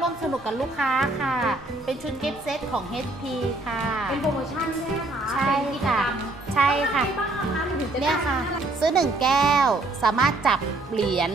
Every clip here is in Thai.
ร่วมสนุกกับลูกค้าค่ะ เป็นชุดกิฟต์เซตของ HP ค่ะ เป็นโปรโมชั่นใช่ไหมคะใช่เป็นกิจค่ะกรรมใช่ค่ะ ทำอะไรบ้างคะมันถึงจะเนี่ยค่ะได้ซื้อ 1 แก้วสามารถจับเหรียญ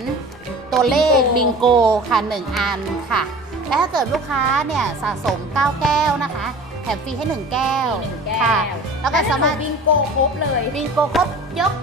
ตัวเลขบิบิงงโกโกค่ะ 1 อันค่ะ และถ้าเกิดลูกค้าเนี่ยสะสม 9 แก้วนะคะ แถมฟรีให้ 1 แก้วหนึ่งแก้ค่ะ วแล้วก็สามารถบิงโกครบเลยบิงโกครบยก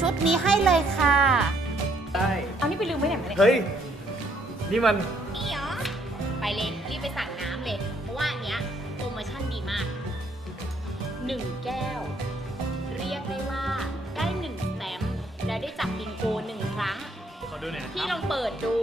ชุดนี้ให้เลยค่ะ ได้ เอานี่ไปลืมไว้ไหนมาเนี่ยเฮ้ย นี่มัน 1 แก้ว เรียกได้ว่าได้ 1แต้มและได้จับบิงโก 1 ครั้ง ขอดูหน่อยนะคพี่ลรับองเปิดดู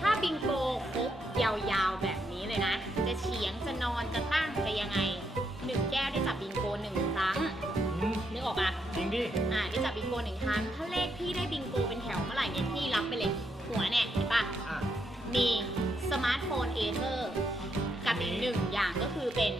ถ้าบิงโกครบยาวๆแบบนี้เลยนะ จะเฉียงจะนอนจะตั้งจะยังไง 1 แก้วได้จับบิงโก 1 ครั้ง อืมนึกออกปะ จริงดิ อ่าได้จับบิงโกหนึ่งครั้ง ถ้าเลขพี่ได้บิงโกเป็นแถวเมื่อไหร่เนี่ยพี่รับไปเลย หัวเนี่ยเห็นปะอะ มีสมาร์ทโฟนเอเธอร์กับอีกหนึ่งอย่างก็คือเป็น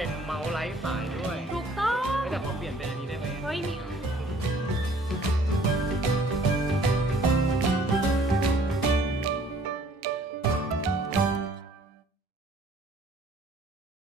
เป็นเมาส์ไร้สายด้วย